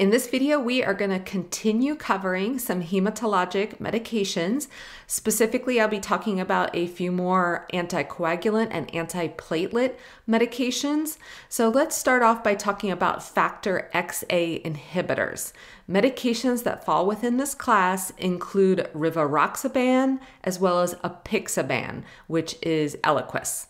in this video, we are going to continue covering some hematologic medications. Specifically, I'll be talking about a few more anticoagulant and antiplatelet medications. So let's start off by talking about factor XA inhibitors. Medications that fall within this class include rivaroxaban as well as apixaban, which is Eliquis.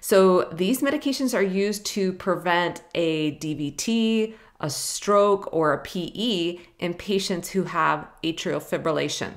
So these medications are used to prevent a DVT, a stroke, or a PE in patients who have atrial fibrillation.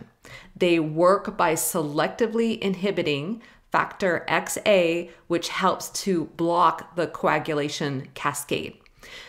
They work by selectively inhibiting factor XA, which helps to block the coagulation cascade.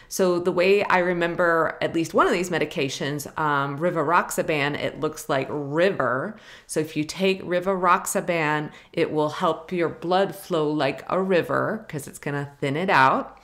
So the way I remember at least one of these medications, um, rivaroxaban, it looks like river. So if you take rivaroxaban, it will help your blood flow like a river because it's going to thin it out.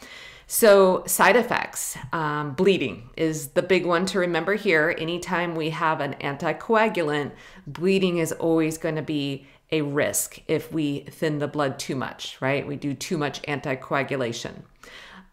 So, side effects, um, bleeding is the big one to remember here. Anytime we have an anticoagulant, bleeding is always going to be a risk if we thin the blood too much, right? We do too much anticoagulation.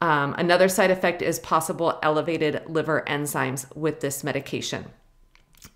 Um, another side effect is possible elevated liver enzymes with this medication.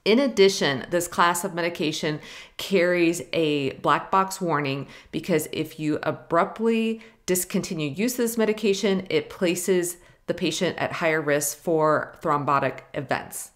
In addition, this class of medication carries a black box warning because if you abruptly discontinue use of this medication, it places the patient at higher risk for thrombotic events.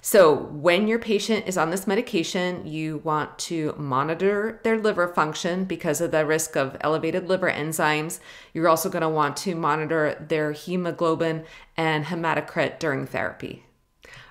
So, when your patient is on this medication, you want to monitor their liver function because of the risk of elevated liver enzymes. You're also going to want to monitor their hemoglobin and hematocrit during therapy.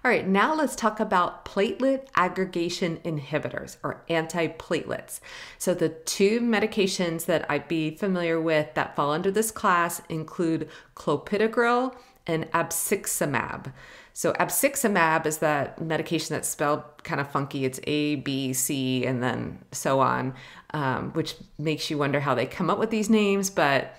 All right, now let's talk about platelet aggregation inhibitors or antiplatelets. So, the two medications that I'd be familiar with that fall under this class include clopidogrel and abciximab. So abciximab is that medication that's spelled kind of funky. It's A, B, C, and then so on, um, which makes you wonder how they come up with these names, but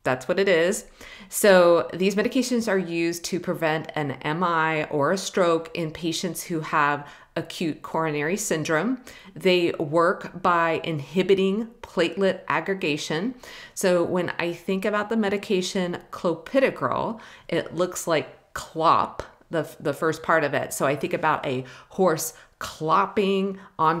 that's what it is. So these medications are used to prevent an MI or a stroke in patients who have acute coronary syndrome. They work by inhibiting platelet aggregation. So when I think about the medication clopidogrel, it looks like clop the, the first part of it. So I think about a horse clopping on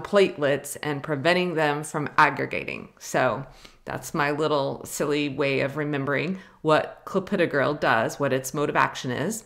platelets and preventing them from aggregating. So that's my little silly way of remembering what clopidogrel does, what its mode of action is.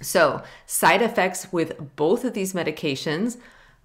So, side effects with both of these medications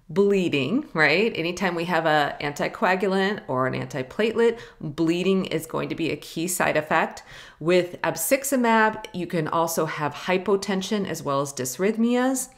bleeding, right? Anytime we have an anticoagulant or an antiplatelet, bleeding is going to be a key side effect. With abciximab, you can also have hypotension as well as dysrhythmias.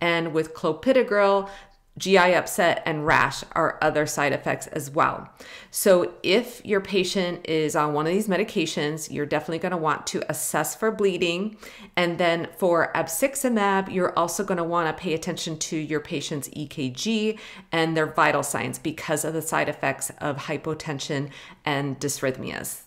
And with clopidogrel, GI upset and rash are other side effects as well. So, if your patient is on one of these medications, you're definitely going to want to assess for bleeding. And then for abciximab, you're also going to want to pay attention to your patient's EKG and their vital signs because of the side effects of hypotension and dysrhythmias.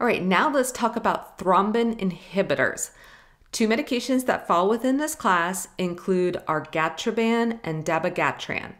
All right, now let's talk about thrombin inhibitors. Two medications that fall within this class include argatroban and dabigatran.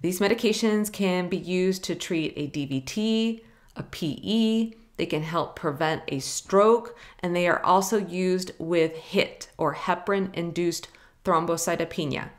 These medications can be used to treat a DVT, a PE, they can help prevent a stroke, and they are also used with HIT or heparin induced thrombocytopenia.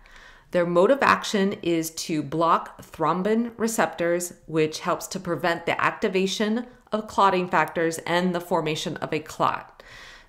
Their mode of action is to block thrombin receptors, which helps to prevent the activation of clotting factors and the formation of a clot.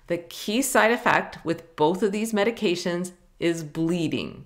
The key side effect with both of these medications is bleeding.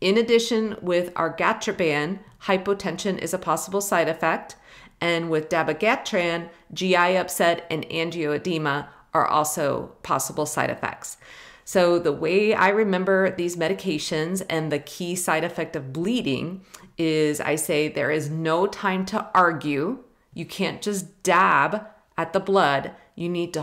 In addition, with argatroban, hypotension is a possible side effect, and with dabigatran, GI upset and angioedema are also possible side effects. So, the way I remember these medications and the key side effect of bleeding is I say there is no time to argue. You can't just dab at the blood you need to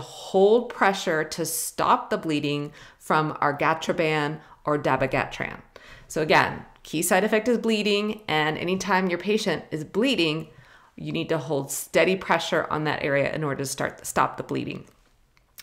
hold pressure to stop the bleeding from argatroban or dabigatran. So again, key side effect is bleeding, and anytime your patient is bleeding, you need to hold steady pressure on that area in order to start stop the bleeding.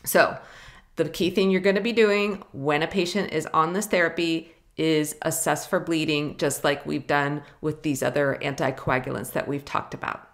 So, the key thing you're going to be doing when a patient is on this therapy is assess for bleeding, just like we've done with these other anticoagulants that we've talked about.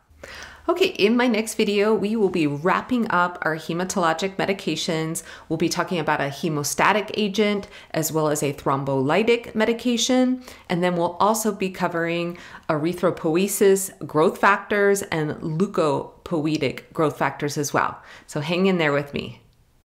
Okay, in my next video, we will be wrapping up our hematologic medications. We'll be talking about a hemostatic agent as well as a thrombolytic medication. And then we'll also be covering erythropoiesis growth factors and leukopoietic growth factors as well. So hang in there with me.